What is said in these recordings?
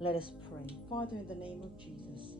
Let us pray. Father, in the name of Jesus,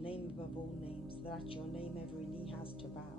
name above all names, that at your name every knee has to bow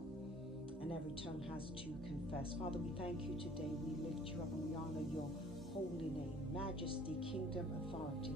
and every tongue has to confess. Father, we thank you today. We lift you up and we honor your holy name, majesty, kingdom, authority.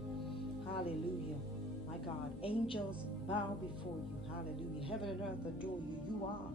Hallelujah. My God, angels bow before you. Hallelujah. Heaven and earth adore you. You are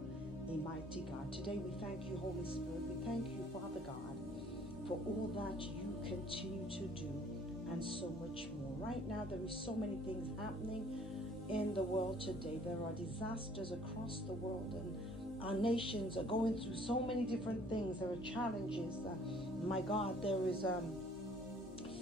a mighty God. Today we thank you, Holy Spirit. We thank you, Father God, for all that you continue to do and so much more. Right now, there is so many things happening in the world today. There are disasters across the world, and our nations are going through so many different things. There are challenges. Uh, my God, there is um,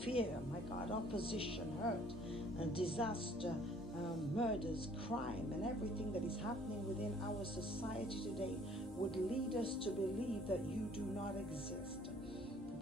fear. My God, opposition, hurt, and disaster um, murders, crime, and everything that is happening within our society today would lead us to believe that you do not exist.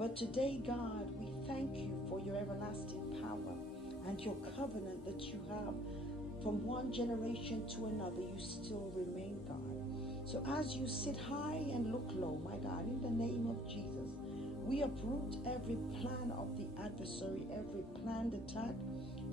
But today, God, we thank you for your everlasting power and your covenant that you have from one generation to another. You still remain God. So as you sit high and look low, my God, in the name of Jesus, we uproot every plan of the adversary, every planned attack,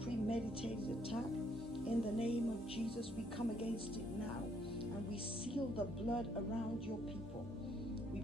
premeditated attack in the name of Jesus, we come against it now and we seal the blood around your people.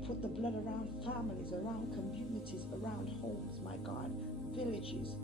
Put the blood around families, around communities, around homes, my God, villages,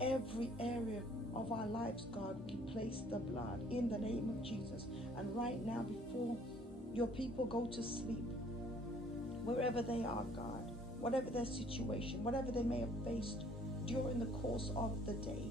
every area of our lives, God, we place the blood in the name of Jesus. And right now, before your people go to sleep, wherever they are, God, whatever their situation, whatever they may have faced during the course of the day,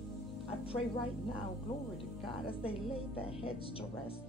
I pray right now, glory to God, as they lay their heads to rest,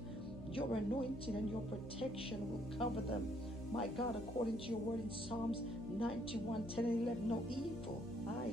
your anointing and your protection will cover them. My God, according to your word in Psalms 91, 10 and 11, no evil I,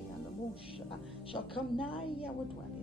uh, shall come nigh our dwelling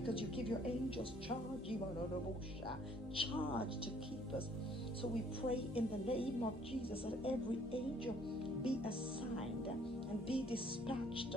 because you give your angels charge, uh, charge to keep us. So we pray in the name of Jesus that every angel be assigned and be dispatched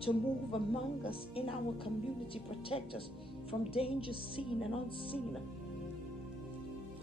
to move among us in our community, protect us from danger seen and unseen.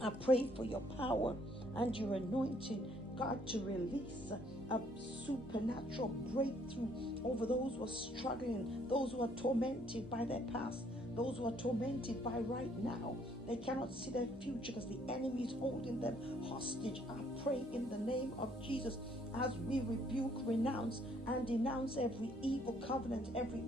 I pray for your power and your anointing, God, to release a supernatural breakthrough over those who are struggling, those who are tormented by their past, those who are tormented by right now. They cannot see their future because the enemy is holding them hostage. I pray in the name of Jesus as we rebuke, renounce, and denounce every evil covenant, every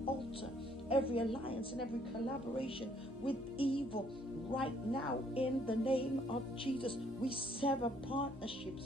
altar, every alliance, and every collaboration with evil right now in the name of Jesus. We sever partnerships,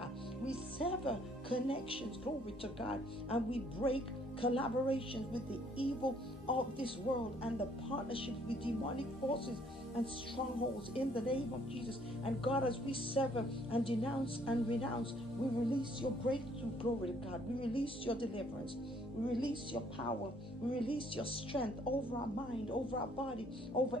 we sever connections, glory to God, and we break collaborations with the evil of this world and the partnerships with demonic forces and strongholds in the name of Jesus. And God, as we sever and denounce and renounce, we release your breakthrough, glory to God. We release your deliverance. We release your power. We release your strength over our mind, over our body, over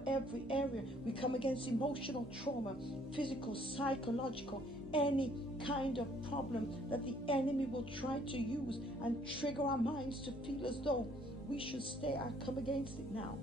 every area. We come against emotional trauma, physical, psychological, any kind of problem that the enemy will try to use and trigger our minds to feel as though we should stay. I come against it now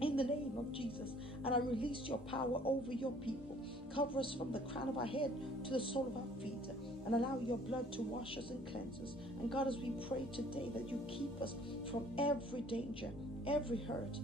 in the name of Jesus. And I release your power over your people. Cover us from the crown of our head to the sole of our feet and allow your blood to wash us and cleanse us. And God, as we pray today that you keep us from every danger, every hurt,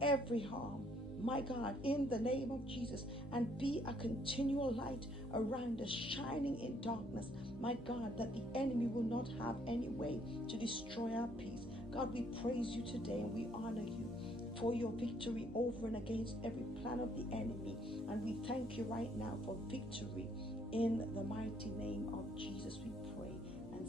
every harm. My God, in the name of Jesus, and be a continual light around us, shining in darkness. My God, that the enemy will not have any way to destroy our peace. God, we praise you today and we honor you for your victory over and against every plan of the enemy. And we thank you right now for victory in the mighty name of Jesus. We pray and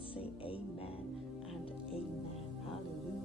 say amen and amen. Hallelujah.